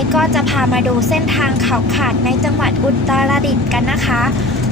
นี้ก็จะพามาดูเส้นทางเขาขาดในจังหวัดอุตรดิตถ์กันนะคะ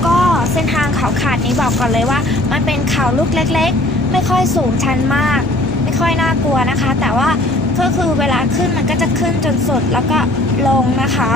ก็เส้นทางเขาขาดนี้บอกก่อนเลยว่า มันเป็นเขาลูกเล็ก ๆ ไม่ค่อยสูงชันมาก ไม่ค่อยน่ากลัวนะคะ แต่ว่าก็คือเวลาขึ้นมันก็จะขึ้นจนสุดแล้วก็ลงนะคะ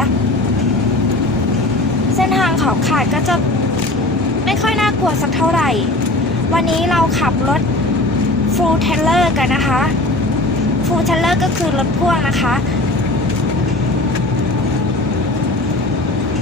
เส้นทางเขาขาดก็จะไม่ค่อยน่ากลัวสักเท่าไหร่ วันนี้เราขับรถ full trailer กันนะคะ full trailer ก็คือรถพ่วงนะคะ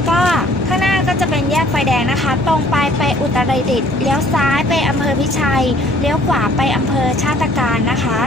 ก็ข้างหน้าก็จะเป็นแยกไฟแดงนะคะ ตรงไปไปอุตรดิตถ์เลี้ยวซ้ายไปอำเภอพิชัย เลี้ยวขวาไปอำเภอชาติการนะคะ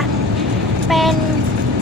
เป็น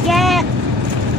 แยก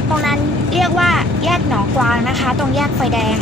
ตรงนั้นเรียกว่าแยกหนองกวางนะคะ ตรงแยกไฟแดง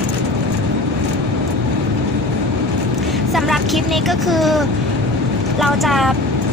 สำหรับคลิปนี้ก็คือ เราจะ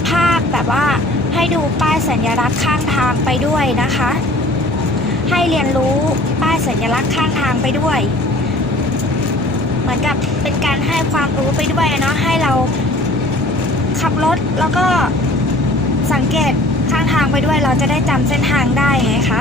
ภาพแบบว่าให้ดูป้ายสัญลักษณ์ข้างทางไปด้วยนะคะ ให้เรียนรู้ป้ายสัญลักษณ์ข้างทางไปด้วย เหมือนกับเป็นการให้ความรู้ไปด้วยเนาะให้เราขับรถแล้วก็สังเกตข้างทางไปด้วยเราจะได้จำเส้นทางได้ไงคะ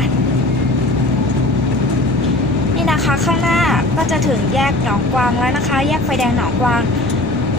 นี่นะคะข้างหน้าก็จะถึงแยกหนองกวางแล้วนะคะ แยกไฟแดงหนองกวาง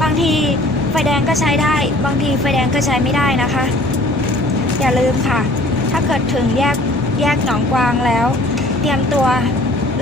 บางทีไฟแดงก็ใช้ได้ บางทีไฟแดงก็ใช้ไม่ได้นะคะ อย่าลืมค่ะ ถ้าเกิดถึงแยกแยกหนองกวางแล้ว เตรียมตัว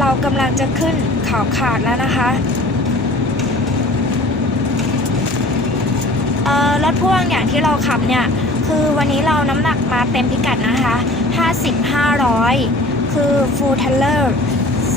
เรากำลังจะขึ้นเขาขาดแล้วนะคะเอ่อ รถพ่วงอย่างที่เราขับเนี่ย คือวันนี้เราน้ำหนักมาเต็มพิกัดนะคะ 50 500 คือ full trailer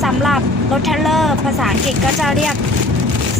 สำหรับรถ trailer ภาษาอังกฤษก็จะเรียก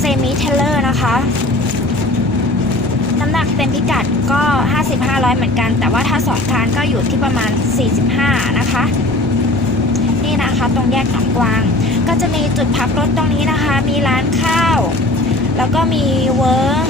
semi trailer นะคะ น้ำหนักเต็มพิกัดก็ 50 500 เหมือนกัน แต่ว่าถ้าสองคันก็อยู่ที่ประมาณ 45 นะคะ นี่นะคะตรงแยกหนองกวาง ก็จะมีจุดพักรถตรงนี้นะคะ มีร้านข้าว แล้วก็มีเวิร์ก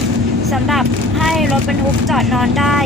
สำหรับให้รถบรรทุกจอดนอนได้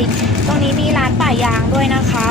ตรงนี้มีร้านป่ายางด้วยนะคะ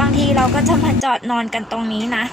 บางทีเราก็จะมาจอดนอนกันตรงนี้นะ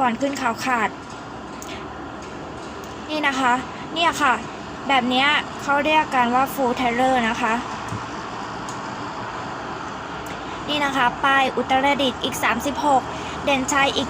ก่อนขึ้นเขาขาด นี่นะคะ เนี่ยค่ะ แบบนี้เขาเรียกกันว่า full trailer นะคะ นี่นะคะป้ายอุตรดิตถ์อีก 36 เด่นชัยอีก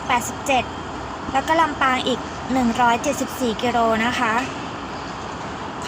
87 แล้วก็ลำปางอีก 174 กิโลนะคะ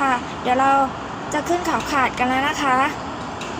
ค่ะ เดี๋ยวเราจะขึ้นเขาขาดกันแล้วนะคะ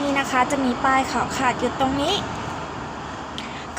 นี่นะคะจะมีป้ายเขาขาดอยู่ตรงนี้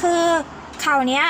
คือเขาเนี้ย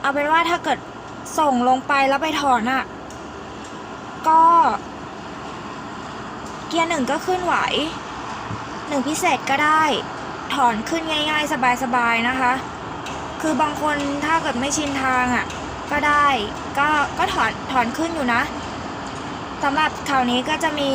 เอาเป็นว่าถ้าเกิดส่งลงไปแล้วไปถอนอะ่ะ ก็ เกียร์หนึ่งก็ขึ้นไหวหนึ่งพิเศษก็ได้ถอนขึ้นง่าย ๆ สบาย ๆ นะคะ คือบางคนถ้าเกิดไม่ชินทางอะ่ะ ก็ได้ก็ก็ถอนถอนขึ้นอยู่นะสำหรับเขานี้ก็จะมี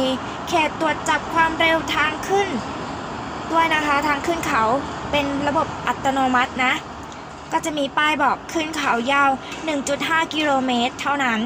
เขตตรวจจับความเร็วทางขึ้น ด้วยนะคะทางขึ้นเขาเป็นระบบอัตโนมัตินะ ก็จะมีป้ายบอกขึ้นเขายาว 1.5 กิโลเมตรเท่านั้น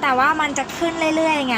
แต่ว่ามันจะขึ้นเรื่อยๆไง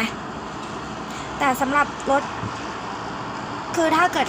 แต่สำหรับรถ คือถ้าเกิด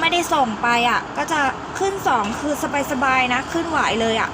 ไม่ได้ส่งไปอะ ก็จะขึ้น 2 คือสบายๆนะ ขึ้นไหวเลยอะ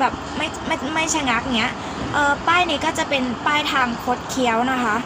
แบบไม่ไม่ไม่ชะงักเงี้ยเออป้ายนี้ก็จะเป็นป้ายทางคดเคี้ยวนะคะ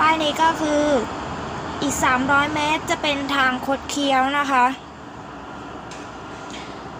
ป้ายนี้ก็คืออีก 300 เมตรจะเป็นทางคดเคี้ยวนะคะ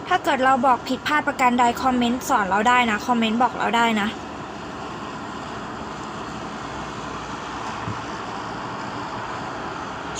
ถ้าเกิดเราบอกผิดพลาดประการใดคอมเมนต์สอนเราได้นะ คอมเมนต์บอกเราได้นะ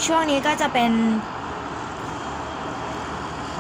ช่วงนี้ก็จะเป็น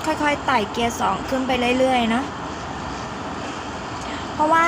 ค่อยๆไต่เกียร์สองขึ้นไปเรื่อยๆนะ เพราะว่า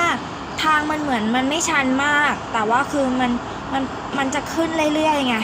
ทางมันเหมือนมันไม่ชันมาก แต่ว่าคือมันมันมันจะขึ้นเรื่อยๆไง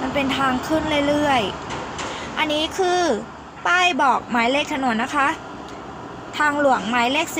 มันเป็นทางขึ้นเรื่อยๆ อันนี้คือป้ายบอกหมายเลขถนนนะคะ ทางหลวงหมายเลข 11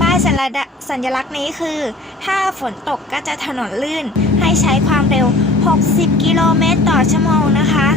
ป้ายสั ญลักษณ์สัญลักษณ์นี้คือ ถ้าฝนตกก็จะถนนลื่น ให้ใช้ความเร็ว 60 กิโลเมตรต่อชั่วโมงนะคะ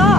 ก็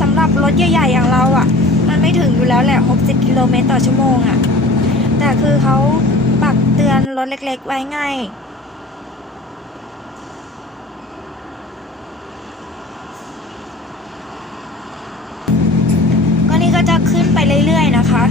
สำหรับรถใหญ่ๆอย่างเราอะ่ะ มันไม่ถึงอยู่แล้วแหละ 60 กิโลเมตรต่อชั่วโมงอะ่ะ แต่คือเขาปักเตือนรถเล็กๆ ไว้ไงก็นี่ก็จะขึ้นไปเรื่อยๆนะคะ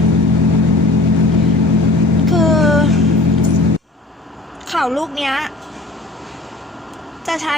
เขาลูกเนี้ย จะใช้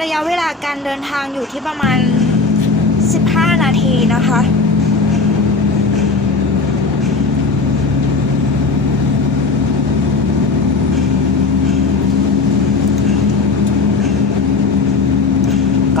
ระยะเวลาการเดินทางอยู่ที่ประมาณ 15 นาทีนะคะ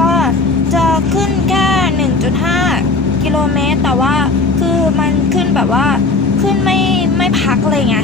ก็จะขึ้นแค่1.5 กิโลเมตร แต่ว่าคือมันขึ้นแบบว่า ไม่พักเลยไง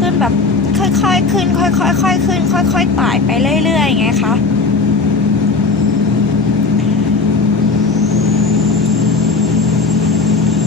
ขึ้นแบบค่อยๆขึ้น ค่อยๆค่อยๆขึ้น ค่อยๆไต่ไปเรื่อยๆไงคะ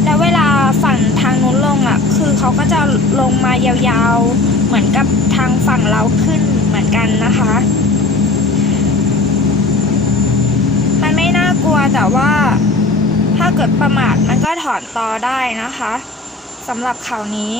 แล้วเวลาฝั่งทางนู้นลงอะ คือเขาก็จะลงมายาวๆ เหมือนกับทางฝั่งเราขึ้นเหมือนกันนะคะ มันไม่น่ากลัวแต่ว่าถ้าเกิดประมาทมันก็ถอนตอได้นะคะสำหรับเขานี้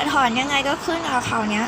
แต่ถอนยังไงก็ขึ้นค่ะเขาเนี้ย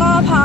ก็พอ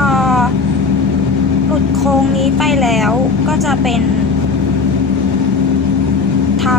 หลุดโค้งนี้ไปแล้วก็จะเป็น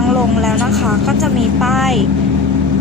างลงแล้วนะคะ ก็จะมีป้าย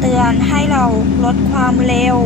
เตือนให้เราลดความเร็ว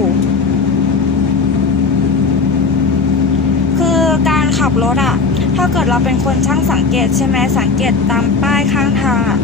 คือการขับรถอะถ้าเกิดเราเป็นคนช่างสังเกตใช่ไหมสังเกตตามป้ายข้างทางอะ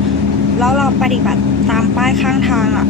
แล้วเราปฏิบัติตามป้ายข้างทางอะ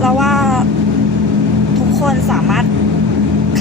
เราว่าทุกคนสามารถ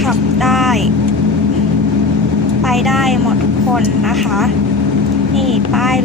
ขับได้ ไปได้หมดทุกคนนะคะ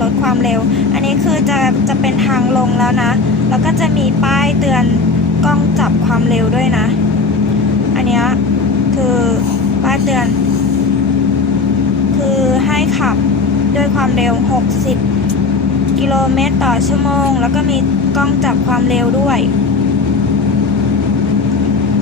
ลดความเร็ว อันนี้คือจะจะเป็นทางลงแล้วนะ แล้วก็จะมีป้ายเตือนกล้องจับความเร็วด้วยนะ อันนี้คือป้ายเตือน คือให้ขับด้วยความเร็ว 60 กิโลเมตรต่อชั่วโมง แล้วก็มีกล้องจับความเร็วด้วย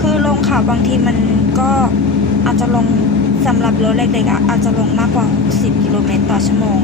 คือลงเขาบางทีมันก็อาจจะลงสำหรับรถเล็กๆอะอาจจะลงมากกว่า 60 กิโลเมตรต่อชั่วโมง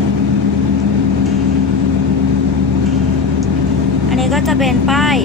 นี้ก็จะเป็นป้าย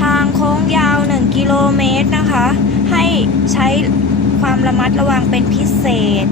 ทางโค้งยาว 1 กิโลเมตรนะคะ ให้ใช้ความระมัดระวังเป็นพิเศษ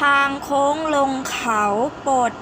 ทางโค้งลงเขาโปรด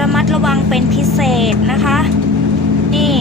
ระมัดระวังเป็นพิเศษนะคะ นี่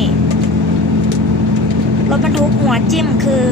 รถบรรทุกหัวจิ้มคือ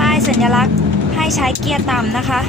ป้ายสัญลักษณ์ ให้ใช้เกียร์ต่ำนะคะ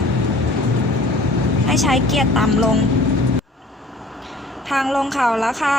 ให้ใช้เกียร์ต่ำลง ทางลงเขาแล้วค่ะ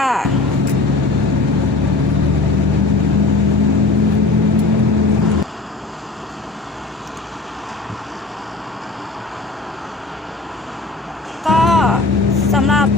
ก็สำหรับ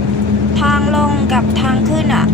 ทางลงกับทางขึ้นอะ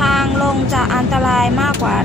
ทางลงจะอันตรายมากกว่า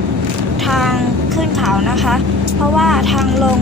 ทางขึ้นเขานะคะ เพราะว่าทางลง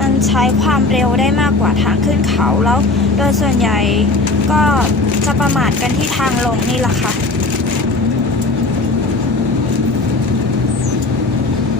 มันใช้ความเร็วได้มากกว่าทางขึ้นเขาแล้ว โดยส่วนใหญ่ก็จะประมาทกันที่ทางลงนี่แหละค่ะ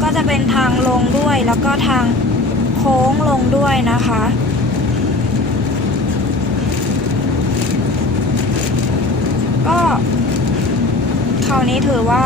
ก็จะเป็นทางลงด้วยแล้วก็ทางโค้งลงด้วยนะคะก็คราวนี้ถือว่า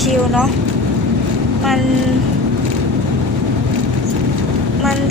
ชิวๆเนาะมันมัน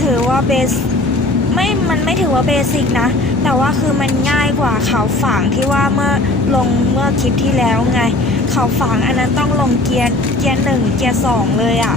ถือว่าเบสไม่มันไม่ถือว่าเบสิกนะ แต่ว่าคือมันง่ายกว่าเขาฝางที่ว่าเมื่อลงเมื่อคลิปที่แล้วไง เขาฝางอันนั้นต้องลงเกียร์เกียร์หนึ่งเกียร์สองเลยอะ่ะ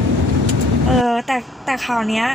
เออแต่แต่ข่าวเนี้ย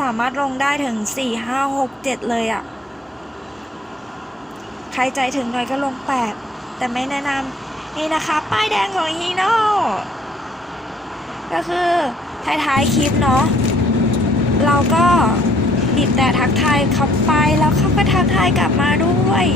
สามารถลงได้ถึงสี่ห้าหกเจ็ดเลยอะ่ะใครใจถึงหน่อยก็ลงแปดแต่ไม่แนะนำนี่นะคะ ป้ายแดงของฮีโน่ก็คือท้ายๆคลิปเนาะ เราก็บีบแต่ทักทายเขาไปแล้วเขาก็ทักทายกลับมาด้วย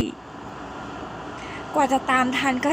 กว่าจะตามทันก็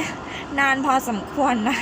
นานพอสมควรนะ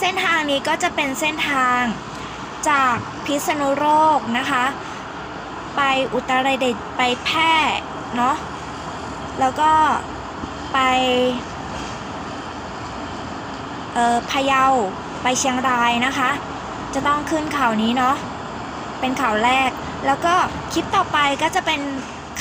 เส้นทางนี้ก็จะเป็นเส้นทางจากพิษณุโลกนะคะ ไปอุตรดิตถ์ไปแพร่เนาะแล้วก็ไปเอ่อพะเยาไปเชียงรายนะคะ จะต้องขึ้นเขานี้เนาะเป็นข่าวแรก แล้วก็คลิปต่อไปก็จะเป็น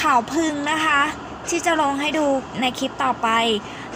ข่าวพึ่งนะคะ ที่จะลงให้ดูในคลิปต่อไป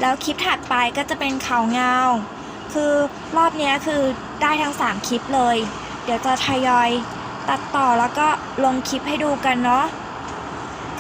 แล้วคลิปถัดไปก็จะเป็นข่าวเงา คือรอบนี้คือได้ทั้ง 3 คลิปเลย เดี๋ยวจะทยอยตัดต่อแล้วก็ลงคลิปให้ดูกันเนาะ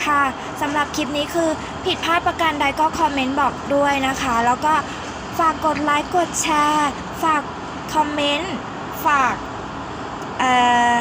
ค่ะสำหรับคลิปนี้คือผิดพลาดประการใดก็คอมเมนต์บอกด้วยนะคะ แล้วก็ฝากกดไลค์กดแชร์ ฝากคอมเมนต์ ฝากเอ่อ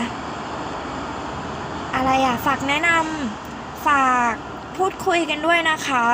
อะไรอะ ฝากแนะนำฝากพูดคุยกันด้วยนะคะ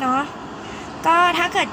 เนาะก็ถ้าเกิด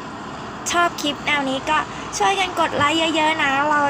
ชอบคลิปแนวนี้ก็ช่วยกันกดไลค์เยอะๆนะ เรา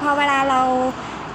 พอเวลาเรา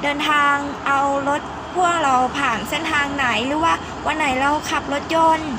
เดินทางเอารถพ่วงเราผ่านเส้นทางไหนหรือว่าวันไหนเราขับรถยนต์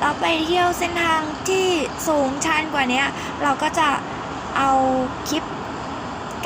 เราไปเที่ยวเส้นทางที่สูงชันกว่านี้เราก็จะ เอาคลิป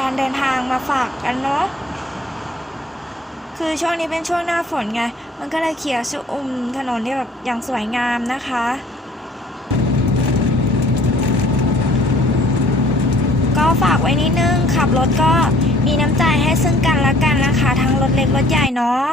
การเดินทางมาฝากกันเนาะ คือช่วงนี้เป็นช่วงหน้าฝนไง มันก็เลยเขียวชอุ่มถนนที่แบบอย่างสวยงามนะคะ ก็ฝากไว้นิดนึง ขับรถก็มีน้ำใจให้ซึ่งกันและกันนะคะ ทั้งรถเล็กรถใหญ่เนาะ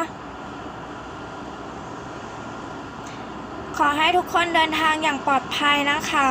ขอให้ทุกคนเดินทางอย่างปลอดภัยนะคะ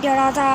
เดี๋ยวเราจะ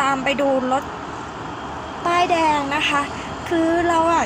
ตามไปดูรถป้ายแดงนะคะ คือเราอะ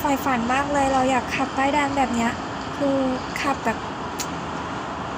ใฝ่ฝันมากเลย เราอยากขับป้ายแดงแบบเนี้ย คือขับแบบ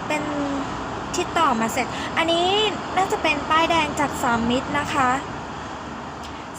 เป็นที่ต่อมาเสร็จ อันนี้น่าจะเป็นป้ายแดงจากสามมิตรนะคะ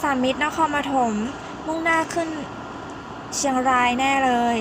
สามมิตรนครปฐมมุ่งหน้าขึ้นเชียงรายแน่เลย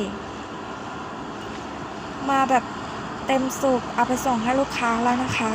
มาแบบ เต็มสุกเอาไปส่งให้ลูกค้าแล้วนะคะ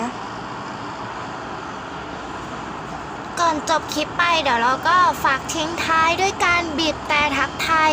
ก่อนจบคลิปไปเดี๋ยวเราก็ฝากทิ้งท้ายด้วยการบีบแต่ทักทาย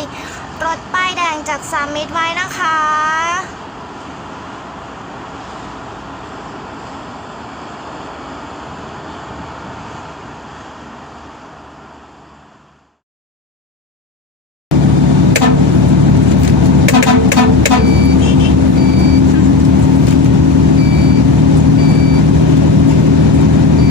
รถป้ายแดงจากสามิตรไว้นะคะ